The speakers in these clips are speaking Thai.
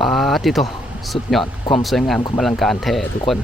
ปาติโตสุดยอดความสวยงามความอลังการแท้ทุกคน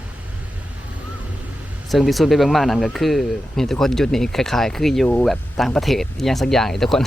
ซึ่งที่สุดไปบางมากนั่นก็คือมีทุกคนจุดนี้คล้ายๆ คืออยู่แบบต่างประเทศอย่างสักอย่างทุกคน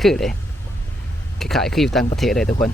คือเลยคล้ายๆคืออยู่ต่างประเทศเลยทุกคน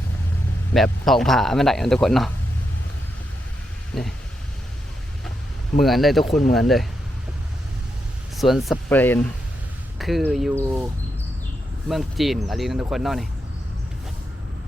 แบบทองผ่าไม่ได้ทุกคนเนาะนี่เหมือนเลยทุกคนเหมือนเลยสวนสเปนคืออยู่เมืองจีนอะไรนั่นทุกคนเนาะนี่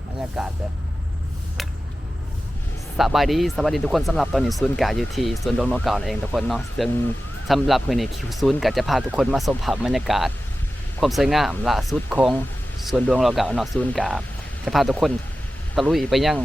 บรรยากาศแบบ สบายดีสบายดีทุกคนสำหรับตอนนี้ศูนย์กาอยู่ที่สวนดวงนกเก่านั่นเองทุกคนเนาะซึ่งสำหรับมื้นี้คิวศูนย์กาจะพาทุกคนมาชมภาพบรรยากาศ ความสวยงามล่าสุดของสวนดวงเราเก่าเนาะศูนย์กาจะพาทุกคนตะลุยไปยัง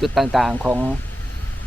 จุดต่างๆของ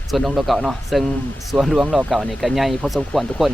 สวนดวงเราเก่าเนาะซึ่งสวนดวงเราเก่านี่ก็ใหญ่พอสมควรทุกคน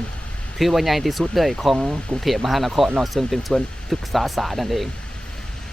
ถือว่าใหญ่ที่สุดเลยของกรุงเทพมหานครเนาะซึ่งเป็นสวนศึกษาศาสตร์นั่นเอง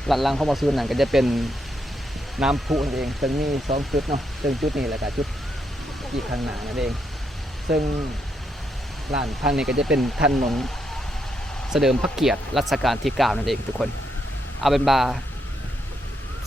หลังๆเข้ามาสวนนั่นก็จะเป็น น้ำพุนั่นเอง ซึ่งมีสองจุดเนาะ ซึ่งจุดนี้แหละก็จุดอีกข้างหน้านั่นเอง ซึ่งร้านทางนี้ก็จะเป็นถนนเสด็จพระเกียรติรัชกาลที่เก้านั่นเองทุกคน เอาเป็นบา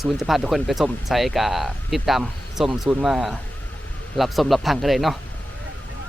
ศูนย์จะพาทุกคนไปชมใช้กับติดตามชมศูนย์มารับชมรับพังกันเลยเนาะ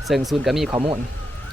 ซึ่งศูนย์ก็มีข้อมูล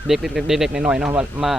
เด็กๆเด็กๆน้อยๆเนาะมามา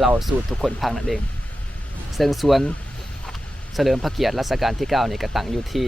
เราสู่ทุกคนพังนั่นเองซึ่งสวน เฉลิมพระเกียรติรัชกาลที่9นี่ก็ตั้งอยู่ที่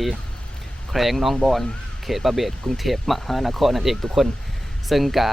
แขวงน้องบอนเขตประเบศกรุงเทพมหานครนั่นเองทุกคน ซึ่งกา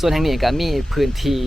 ส่วนแห่งนี้ก็มีพื้นที่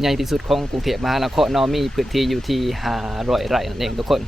ใหญ่ที่สุดของกรุงเทพมหานครเนาะมีพื้นที่อยู่ที่500ไร่นั่นเองทุกคน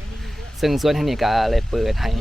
ซึ่งส่วนแห่งนี้ก็เลยเปิดให้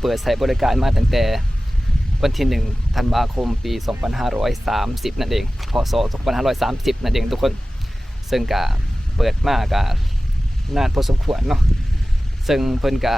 เปิดใช้บริการมาตั้งแต่วันที่1ธันวาคมปี 2530 นั่นเอง พศ 2530 นั่นเองทุกคน ซึ่งก็เปิดมากะ นานพอสมควรเนาะซึ่งเพิ่นก็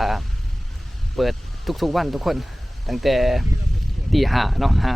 เปิดทุกๆวันทุกคน ตั้งแต่ตีหาเนาะหา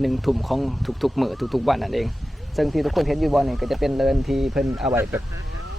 หนึ่งทุ่มของทุกๆมือทุกๆวันนั่นเอง ซึ่งที่ทุกคนเห็นอยู่บอลเนี่ยก็จะเป็นเลินที่เพิ่นเอาไว้แบบ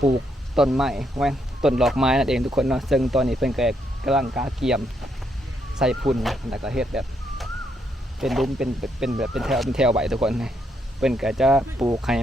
ปลูกต้นไม้ไว้ต้นดอกไม้นั่นเองทุกคนเนาะซึ่งตอนนี้เพิ่นก็กำลังกาเกียมใส่พุ่นแล้วก็เฮ็ดแบบ เป็นรุมเป็นเป็นแบบเป็นแถวเป็นแถวไว้ทุกคนนะเพิ่นก็จะปลูกให้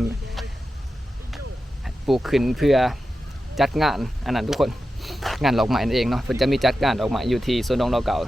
ปลูกขึ้นเพื่อ จัดงานอันนั้นทุกคนงานดอกไม้นั่นเองเนาะเพิ่นจะมีจัดงานดอกไม้อยู่ที่สวนดอกเราเก่า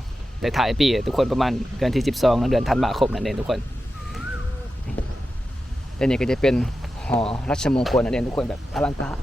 ในถ่ายปีทุกคนประมาณเดือนที่ 12เดือนธันวาคมนั่นเองทุกคนและนี่ก็จะเป็นหอรัชมงคลนั่นเองทุกคนแบบอลังการ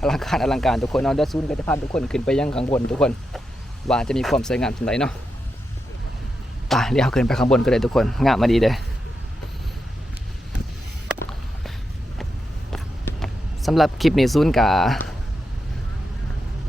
อลังการอลังการทุกคนเนาะเดยวซูนก็จะพาทุกคนขึ้นไปยังข้างบนทุกคน ว่าจะมีความสวยงามสำหรับเนาะไปเรียกขึ้นไปข้างบนก็เลยทุกคนงามมาดีเลยสำหรับคลิปนี้ซูนกา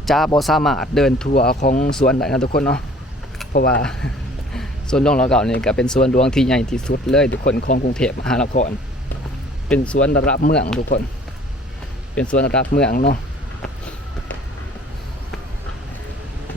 จะบอสามารถเดินทัวร์ของสวนได้นะทุกคนเนาะเพราะว่าสวนดวงเราเก่านี่ก็เป็นสวนดวงที่ใหญ่ที่สุดเลยทุกคนของกรุงเทพมหานคร เป็นสวนระดับเมืองทุกคน เป็นสวนระดับเมืองเนาะ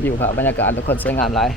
อยู่ภาพบรรยากาศทุกคนสวยงามหลาย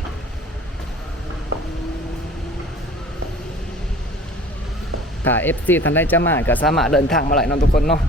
ถ้า FC ท่านใดจะมาก็สามารถเดินทางมาหลายน้องทุกคนเนาะ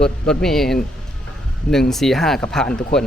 รถรถมี หนึ่งสี่ห้ากับผ่านทุกคน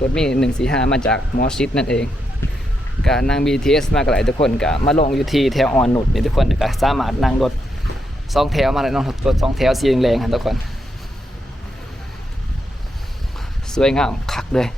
รถมีหนึ่งสี่ห้ามาจากมอชิดนั่นเองการนั่ง BTS มากหลายทุกคนก็มาลงอยู่ที่แถวอ่อนนุดนี่ทุกคนก็สามารถนั่งรถสองแถวมาเลยเนาะรถสองแถวสีแรงๆครับทุกคน สวยงามคักเลย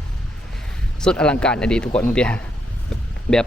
สุดอลังการอดีทุกคนเดียแบบ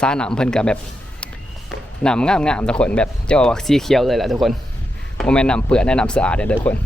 ซ่าหนามเพิ่นกับแบบหนำงามงามๆทุกคนแบบเจะบอกว่าสีเขียวเลยแหละทุกคนโมเมนต์น้ำเปื่อนและนำสะอาดเนี่ยทุกคน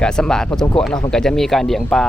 กะสมบัติพอสมควรเนาะมันก็จะมีการเลี้ยงปลา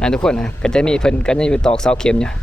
นะทุกคนนะก็จะมีเพิ่นก็จะมีตอกเสาเข็มเนี่ย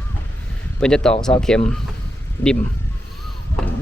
เพิ่นจะตอกเสาเข็มดิม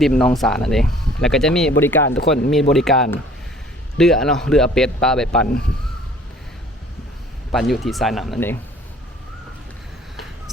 ดิมนองสารนั่นเองแล้วก็จะมีบริการทุกคนมีบริการเรือเนาะเรือเป็ดปลาไปปั่นปันอยู่ที่สายน้ำนั่นเอง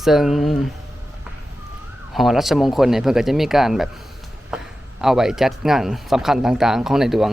ซึ่งหอรัชมงคลเนี่ยเพิ่นก็จะมีการแบบเอาไว้จัดงานสำคัญต่างๆ ของในดวง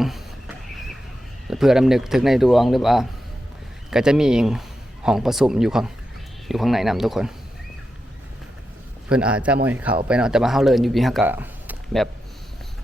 เพื่อรำลึกถึงในดวงหรือว่า ก็จะมีห้องประชุมอยู่ข้างอยู่ข้างในนํทุกคน เพิ่อนอาจจะมอยเขาไปเนาะแต่มาเฮาเลินอยู่บีฮักกะแบบ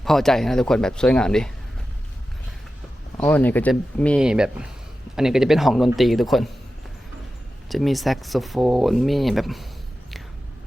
พอใจนะทุกคนแบบสวยงามดีโอ้นี่ก็จะมีแบบ อันนี้ก็จะเป็นห้องดนตรีทุกคน จะมีแซกโซโฟนมีแบบ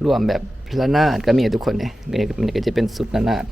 รวมแบบระนาดก็มีทุกคนเนี่ยนี่มันก็จะเป็นสุดระนาด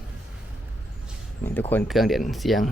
นี่ทุกคนเครื่องเด่นเสียง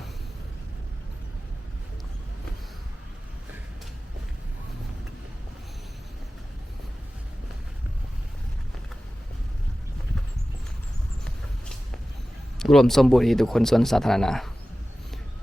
รวมสมบูรณ์ที่ทุกคนสวนสาธารณะ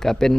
ก็เป็น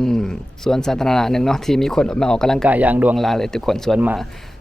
สวนสาธารณะหนึ่งเนาะที่มีคนมาออกกำลังกายอย่างดวงลาเลยทุกคนสวนมา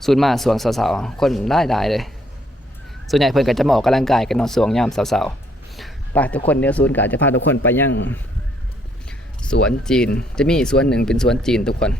สวนมาสวงสาวๆคนได้ได้เลย ส่วนใหญ่เพิ่อนก็จะมาออกกำลังกายกันนาะสวงยามสาวๆไปทุกคนเดี๋ยวศูนย์ก็จะพาทุกคนไปยังสวนจีน จะมีสวนหนึ่งเป็นสวนจีนทุกคน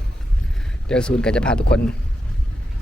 เดี๋ยวศูนย์ก็จะพาทุกคน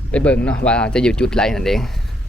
ไปเบิ่งเนาะว่าจะอยู่จุดไรนั่นเอง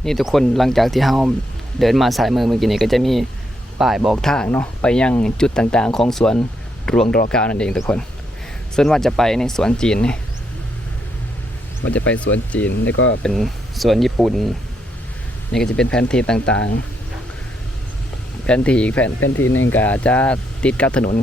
นี่ทุกคนหลังจากที่เฮาเดินมาสายมือเมื่อกี้นี้ก็จะมี ป้ายบอกทางเนาะไปยังจุดต่างๆ ของสวนรวงรอก้านั่นเองทุกคน ส่วนว่าจะไปในสวนจีนนี่ว่าจะไปสวนจีนแล้วก็เป็นสวนญี่ปุ่น นี่ก็จะเป็นแผนที่ต่างๆ แผนที่อีกแผนแผนที่หนึ่งก็จะติดกับถนน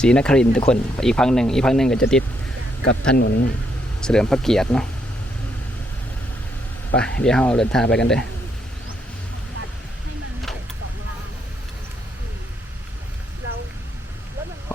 ศรีนครินทุกคน อีกพังหนึ่งอีกพังหนึ่งก็จะติดกับถนนเฉลิมพระเกียรติเนาะไปเดี๋ยวเราเดินทางไปกันเลย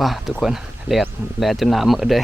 ว้าทุกคนแดดแดดจนหนาเหมือเลย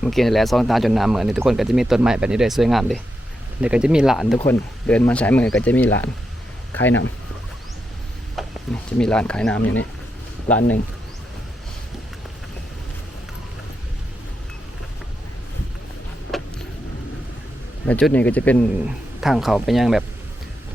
เมื่อกี้แดดสองตาจนหนาเหมือนี่ทุกคนก็จะมีต้นไม้แบบนี้ด้วยสวยงามดิเดี๋ยวก็จะมีหลานทุกคนเดินมาใช้มือก็จะมีหลานขายน้ำจะมีร้านขายน้ำอยู่นี่ร้านหนึ่งและจุดนี้ก็จะเป็นทางเขาไปยังแบบ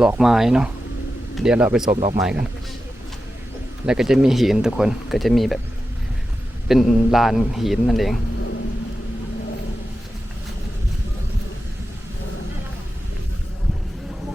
ดอกไม้เนาะเดี๋ยวเราไปสมดอกไม้กัน แล้วก็จะมีหินทุกคนก็จะมีแบบเป็นลานหินนั่นเอง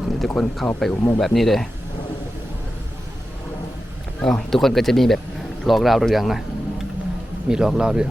นี่ทุกคนเข้าไปอุโมงค์แบบนี้เลยอทุกคนก็จะมีแบบหลอกราวเรืองนะ มีหลอกราวเรือง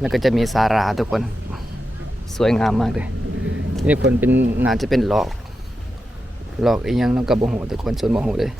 แล้วก็จะมีสาราทุกคน สวยงามมากเลยนี่คนเป็นน่าจะเป็นหลอก หลอกอีกยังน้องกับโมโหทุกคนส่วนโมโหเลย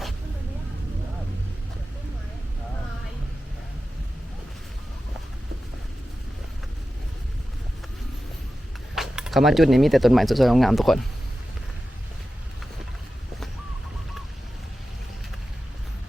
เข้ามาจุดนี้มีแต่ต้นไม้สวยๆงามๆทุกคน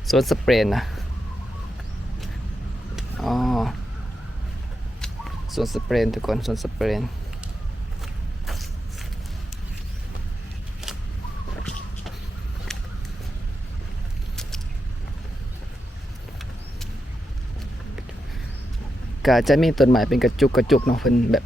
สวนสเปรนนะอ๋อสวนสเปรนทุกคนสวนสเปรน ก็จะมีต้นไม้เป็นกระจุกกระจุกเนาะเพิ่นแบบ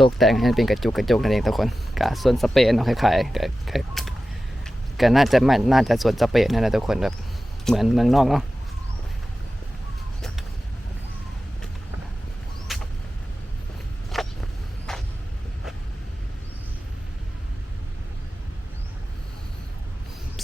ตกแต่งให้เป็นกระจุกกระจุกนั่นเองทุกคนก็ส่วนสเปนเนาะคล้ายๆก็ก็น่าจะมันน่าจะส่วนสเปนนั่นแหละทุกคนแบบเหมือนเมืองนอกเนาะ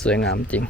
สวยงามจริง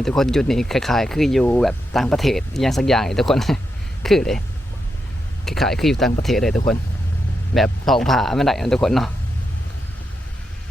นี่ทุกคนจุดนี้คล้ายๆ คืออยู่แบบต่างประเทศอย่างสักอย่างทุกคน คือเลยคล้ายๆคืออยู่ต่างประเทศเลยทุกคน แบบทองผ่าไม่ได้นะทุกคนเนาะ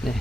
นี่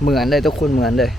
เหมือนเลยทุกคนเหมือนเลย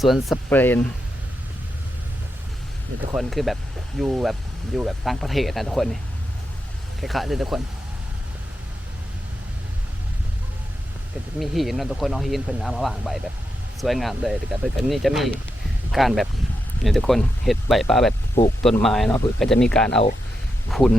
สวนสเปรนนี่ทุกคนคือแบบอยู่แบบอยู่แบบต่างประเทศนะทุกคนนี่คล้ายๆเลยทุกคนก็จะมีหินเนาะทุกคนเอาหินเพิ่นเอามาวางใบแบบ สวยงามเลยแต่ก็เพื่อนนี่จะมีการแบบเนี่ยทุกคนเห็ดใบปลาแบบปลูกต้นไม้เนาะเพื่อก็จะมีการเอาหุ่น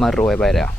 มาโรยไปแล้ว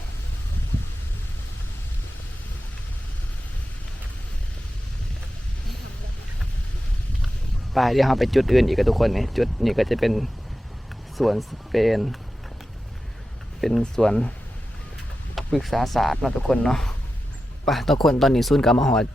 ไปเดี๋ยวเราไปจุดอื่นอีกกับทุกคนนี่จุดนี้ก็จะเป็นสวนสเปน เป็นสวนปรึกษาศาสตร์เนาะทุกคนเนาะไปทุกคนตอนนี้ซุนย์กามาหอด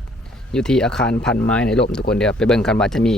อยู่ที่อาคารพันไม้ในร่มทุกคนเดี๋ยวไปเบิ่งกันว่าจะมี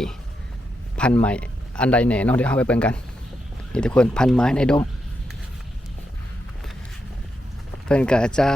พันไม้อันใดแหน่เนาะเดี๋ยวเข้าไปเบิ่งกันนี่ทุกคนพันไม้ในร่มเพิ่นก็จะ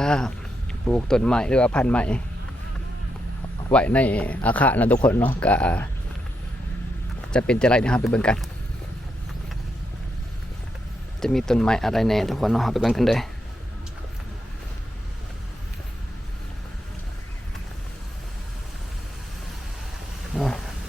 ปลูกต้นไม้หรือว่าพันไม้ไว้ในอาคารนะทุกคนเนาะก็จะเป็นจะไรเดี๋ยวเราไปเบิ่งกัน จะมีต้นไม้อะไรแหน่ทุกคนเนาะเราไปเบิ่งกันเลย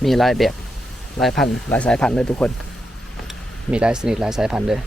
มีหลายแบบหลายพันหลายสายพันธุ์เลยทุกคน มีหลายชนิดหลายสายพันธุ์เลย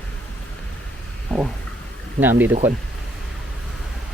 โอ้งามดีทุกคน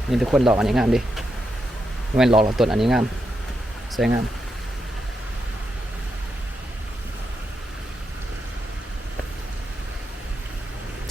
นี่ทุกคนดอกอันนี้งามดิไม่หลอกหรอกต้นอันนี้งามสวยงาม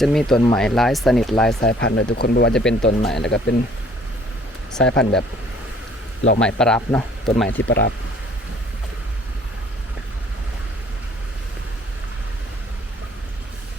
จะมีต้นใหม่หลายสนิทหลายสายพันธุ์เลยทุกคนไม่ว่าจะเป็นต้นใหม่แล้วก็เป็นสายพันธุ์แบบหลอกใหม่ประรับเนาะต้นใหม่ที่ประรับ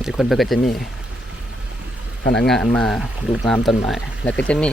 ทุกคนก็จะมีพนักงานมาดูน้ำต้นไม้แล้วก็จะมี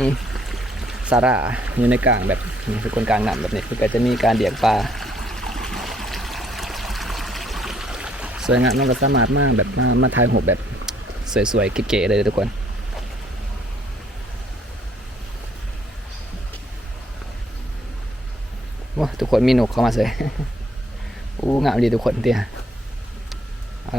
สาราอยู่ในกลางแบบนี่ทุกคนกลางน้ำแบบนี้เพื่อก็จะมีการเดี่ยงปลาสวยงามมากก็สามารถมากแบบมามาถ่ายรูปแบบสวยๆเก๋ๆเลยทุกคนว้าทุกคนมีนกเข้ามาเลยอู้งามดีทุกคนเตี้ย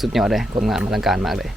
สุดยอดเลยความงามอลังการมากเลย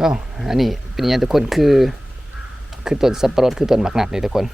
ว้าวอันนี้เป็นอย่างทุกคนคือคือต้นสับปะรดคือต้นหมักหนักนี่ทุกคน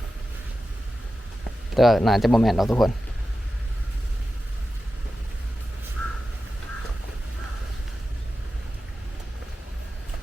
แต่ว่าน่าจะโมแมนเราทุกคน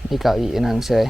มีเก้าอี้นั่งเฉย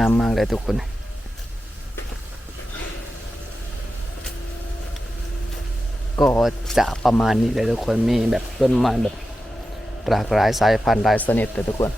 งามมากเลยทุกคนก็จะประมาณนี้เลยทุกคนมีแบบต้นไม้แบบหลากหลายสายพันธุ์หลายชนิดเลยทุกคน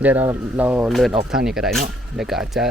เดี๋ยวเราเราเดินออกทางนี้ก็ได้เนาะแล้วก็อาจจะ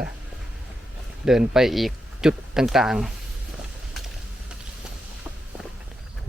เดินไปอีกจุดต่างๆ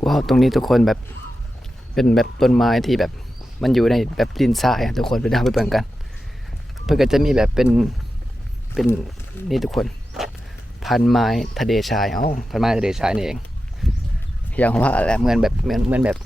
ว้าวตรงนี้ทุกคนแบบเป็นแบบต้นไม้ที่แบบ มันอยู่ในแบบดินทรายทุกคนไปดูไปเบิ่งกัน เพื่อก็จะมีแบบเป็นเป็นนี่ทุกคน พันไม้ทะเลชายเอ้าพันไม้ทะเลชายนี่เองอย่างว่าแหละเหมือนแบบเหมือนเหมือนแบบ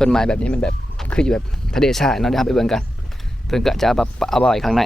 ต้นไม้แบบนี้มันแบบคืออยู่แบบทะเลชายเนาะเดี๋ยวไปเบิ่งกันเพิ่นก็จะแบบเอาไว้ข้างใน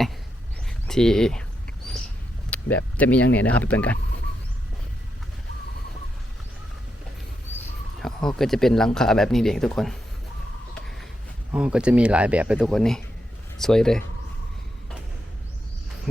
ที่แบบจะมีอย่างเนี้นะครับไปเบิ่งกันอ๋อก็จะเป็นหลังคาแบบนี้เองทุกคน อ๋อก็จะมีหลายแบบเลยทุกคนนี่ สวยเลย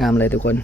งามเลยทุกคน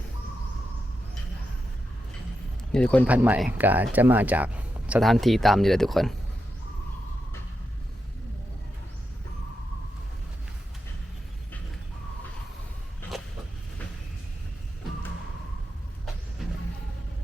นี่ทุกคนพันธุ์ใหม่ก็จะมาจากสถานที่ตามอยู่เลยทุกคน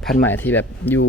พันธุ์ใหม่ที่แบบอยู่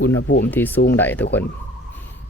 อุณหภูมิที่สูงได้ทุกคน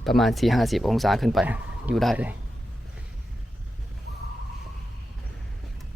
ประมาณ 4-50 องศาขึ้นไปอยู่ได้เลย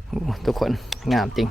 โอ้ ทุกคนงามจริง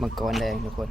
มังกรแดงทุกคน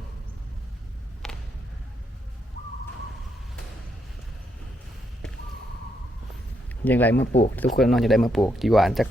ย่างไรเมื่อปลูก ทุกคนนอกจะได้มาปลูกจีหวานจาก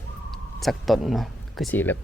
สักต้นเนาะคือสีแบบ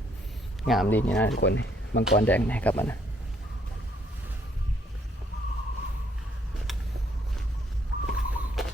งามดีนี่นะทุกคนมังกรแดงนะครับมันนะ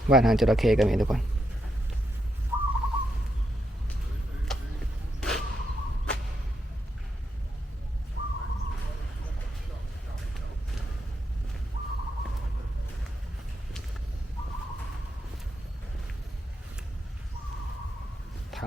บ้านหางจระเข้ก็มีทุกคน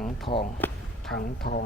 ถังทอง ถังทอง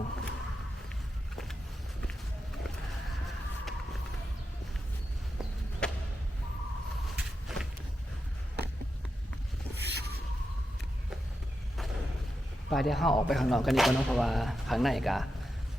ไปเดี๋ยวเราออกไปข้างนอกกันดีกว่าเนาะเพราะว่าข้างในก็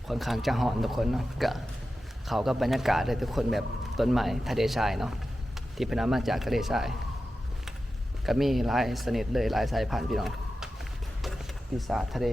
ค่อนข้างจะหอนทุกคนเนาะก็เขากับบรรยากาศเลยทุกคนแบบต้นไม้ทะเลทรายเนาะที่เป็นน้ำมาจากทะเลทรายก็มีหลายชนิดเลยหลายสายพันธุ์พี่น้อง ปีศาจทะเล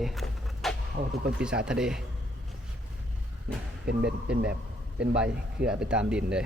โอ้ทุกคนปีศาจทะเลนี่เป็นเป็นเป็นแบบเป็นใบเคลื่อนไปตามดินเลย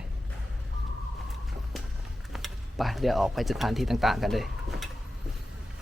ไปเดี๋ยวออกไปสถานที่ต่าง ๆ กันเลย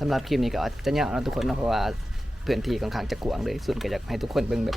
สำหรับคลิปนี้ก็อาจจะยากนะทุกคนเนาะเพราะว่าเพื้นที่ค่อนข้างจะกว้างเลยส่วนก็อยากให้ทุกคนเบิ่งแบบ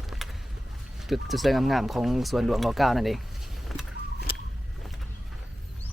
จุดจุดสวยงามๆของสวนหลวงรอเก้านั่นเอง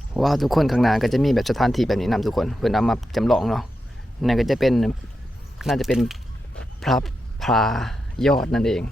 เพราะว่าทุกคนข้างหน้าก็จะมีแบบสถานที่แบบนี้นำทุกคนเพื่อนเอามาจำลองเนาะนั่นก็จะเป็นน่าจะเป็น พระพรายอดนั่นเอง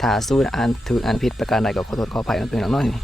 ถ้าสู้อ่านถืออ่านผิดประการใดก็ขอโทษขออภัยนะเพื่อนน้องๆนี่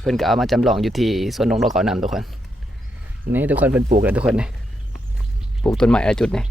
เพิ่อนก็เอามาจำลองอยู่ที่สวนดงดอกเก่านำทุกคน นี่ทุกคนเพิ่นปลูกเลยทุกคนนี่ปลูกต้นไม้อะไรจุดนี่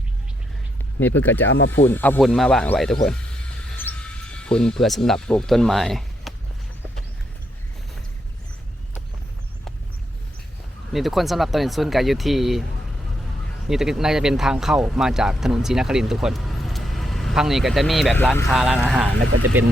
นี่เพิ่อนก็จะเอามาพุ่นเอาพุ่นมาวางไว้ทุกคน พุ่นเพื่อสำหรับปลูกต้นไม้นี่ทุกคนสำหรับตอนนี้ศูนการอยู่ที่ นี่น่าจะเป็นทางเข้ามาจากถนนศรีนครินทร์ทุกคนพังนี้ก็จะมีแบบร้านค้าร้านอาหาร แล้วก็จะเป็น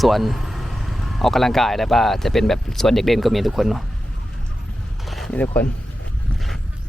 สวนออกกำลังกายแล้วก็จะเป็นแบบสวนเด็กเล่นก็มีทุกคนเนาะนี่ทุกคน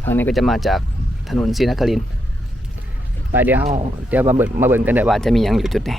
ทางนี้ก็จะมาจากถนนศรีนครินทร์ไปเดี๋ยวเดี๋ยวมาเบิ่งมาเบิ่งกันได้ว่าจะมีอย่างอยู่จุดนี้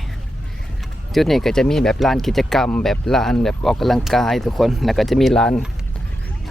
จุดนี้ก็จะมีแบบร้านกิจกรรม แบบร้านแบบออกกำลังกายทุกคนแล้วก็จะมีร้าน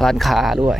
ร้านค้าด้วย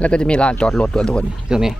แล้วก็จะมีร้านจอดรถด้วยทุกคนตรงนี้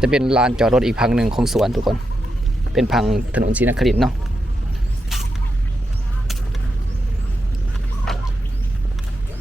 จะเป็นลานจอดรถอีกพังหนึ่งของสวนทุกคน เป็นพังถนนศรีนครินเนาะ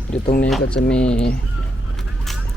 อยู่ตรงนี้ก็จะมี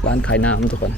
ร้านขายน้ำทุกคน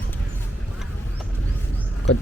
ก็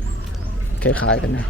คล้ายๆกันนะ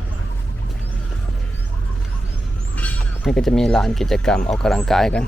นี่ก็จะมีลานกิจกรรมออกกำลังกายกัน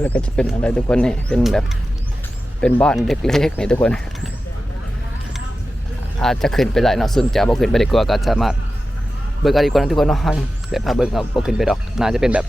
แล้วก็จะเป็นอะไรทุกคนนี่เป็นแบบเป็นบ้านเล็กๆนี่ทุกคน อาจจะขึ้นไปได้เนาะส่วนจะบ่ขึ้นไปได้กว่าก็สามารถเบิกอาดีกว่านทุกคนเนาะแบบพาเบิกเอาบ่ขึ้นไปดอกน่าจะเป็นแบบ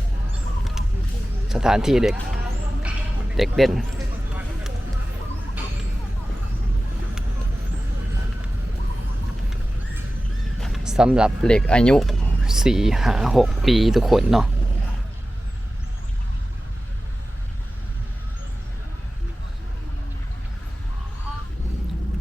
สถานที่เด็กเด็กเล่นสำหรับเด็กอายุ4หา6ปีทุกคนเนาะ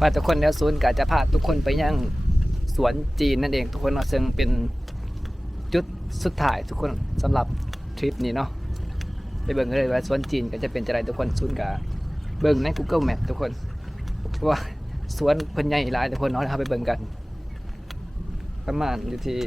ว่าทุกคนแล้วศูนย์ก็จะพาทุกคนไปยังสวนจีนนั่นเองทุกคนเนาะซึ่งเป็นจุดสุดท้ายทุกคนสำหรับทริปนี้เนาะไปเบิ่งกันเลยว่าสวนจีนก็จะเป็นจะไรทุกคนศูนย์ก็เบิ่งใน Google Map ทุกคนเพราะว่าสวนเพิ่นใหญ่หลายทุกคนเนาะเราไปเบิ่งกัน ประมาณอยู่ที่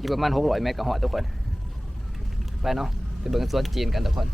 อยู่ประมาณ600เมตรกับหอทุกคน ไปเนาะไปเบิ่งสวนจีนกันทุกคน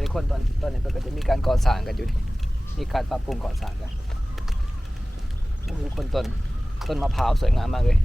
ในคนตอนตอนนี้เพิ่นก็จะมีการก่อสร้างกันอยู่นี่มีการปรับปรุงก่อสร้างกันทุกคนต้นต้นมะพร้าวสวยงามมากเลย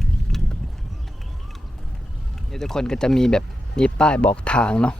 นี่ทุกคนก็จะมีแบบมีป้ายบอกทางเนาะ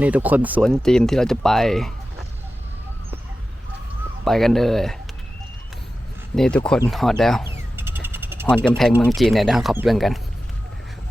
นี่ทุกคนสวนจีนที่เราจะไป ไปกันเลยนี่ทุกคนหอดแล้วหอดกำแพงเมืองจีนเนี่ยนะขับขอบเรื่องกัน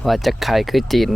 ว่าจะใครคือจีน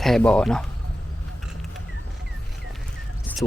แทบอเนาะ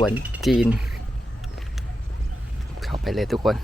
วนจีน เข้าไปเลยทุกคน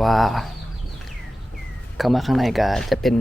ว้าวเข้ามาข้างในก็จะเป็น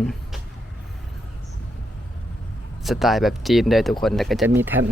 สไตล์แบบจีนเลยทุกคนแต่ก็จะมีแท่น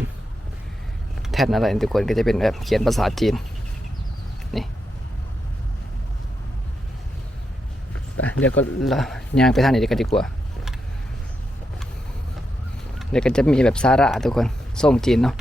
แท่นอะไรทุกคนก็จะเป็นแบบเขียนภาษาจีนนี่ไปเดี๋ยวก็ย่างไปทางไหนดีกันดีกว่า เดี๋ยวก็จะมีแบบซาระทุกคนทรงจีนเนาะ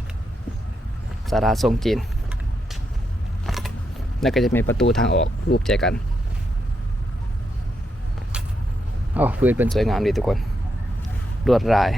ซาระทรงจีน แล้วก็จะมีประตูทางออกรูปใจกันอ๋อพื้นเป็นสวยงามดีทุกคนลวดลาย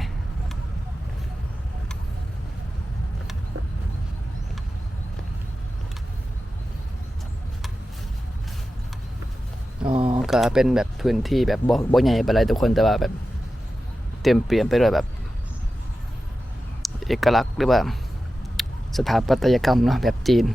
อ๋อก็เป็นแบบพื้นที่แบบบ่บ่ใหญ่ไปเลยทุกคนแต่ว่าแบบเต็มเปลี่ยมไปด้วยแบบ เอกลักษณ์หรือว่าสถาปัตยกรรมเนาะแบบจีน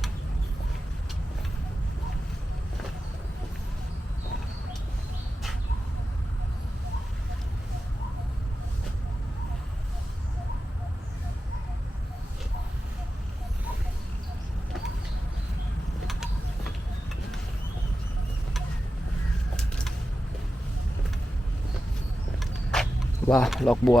ว่า ลอกบัว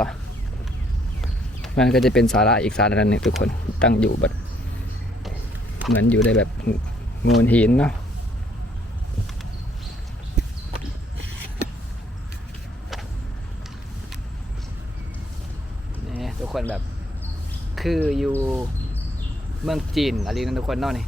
มันก็จะเป็นสาระอีกสาระหนึ่งทุกคนตั้งอยู่แบบเหมือนอยู่ในแบบงูหินเนาะนี่ทุกคนแบบ คืออยู่เมืองจีนอะไรนั่นทุกคนเนาะนี่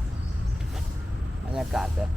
บรรยากาศแบบ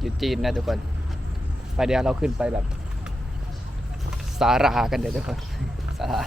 อยู่จีนนะทุกคน ไปเดี๋ยวเราขึ้นไปแบบ สารากันเดี๋ยวทุกคนสารา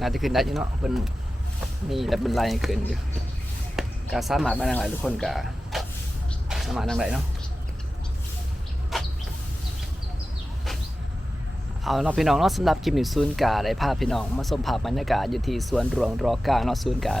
น่าจะขึ้นได้อยู่เนาะเป็นนี่แล้วเป็นลายขึ้นอยู่ก็สามารถมาทางไหนทุกคนก็สามารถทางไหนเนาะเอาเนาะพี่น้องเนาะสำหรับคลิปนี้ศูนย์กาได้พาพพี่น้องมาชมภาพบรรยากาศอยู่ที่สวนหลวงรเก้าเนาะศูนย์กา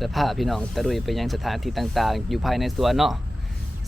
จะพาพี่น้องตะลุยไปยังสถานที่ต่างๆ อยู่ภายในสวนเนาะ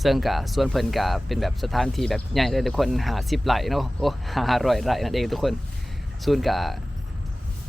ซึ่งกะส่วนเพิ่นกะเป็นแบบสถานที่แบบใหญ่เลยทุกคนหาสิบไหลเนาะโอ้หาร้อยไหลนั่นเองทุกคนส่วนกะ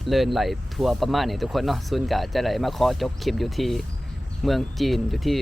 เลินไหลทัวร์ประมาณนี้ทุกคนเนาะส่วนกะจะไหลมาขอจบคลิปอยู่ที่เมืองจีนอยู่ที่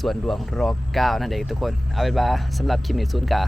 สวนหลวงรอเก้านั่นเองทุกคนเอาเป็นว่าสำหรับคลิปนี้ส่วนกะ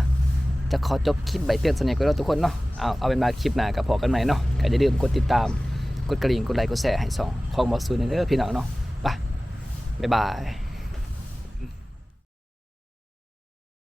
จะขอจบคลิปใบเปลี่ยนสนิทกันแล้วทุกคนเนาะเอาเอาเป็นว่าคลิปหน้ากับพอกันใหม่เนาะก็อย่าลืมกดติดตามกดกระดิ่งกดไลค์กดแชร์ให้สองของบอสซูนเด้อพี่น้องเนาะไปบ๊ายบาย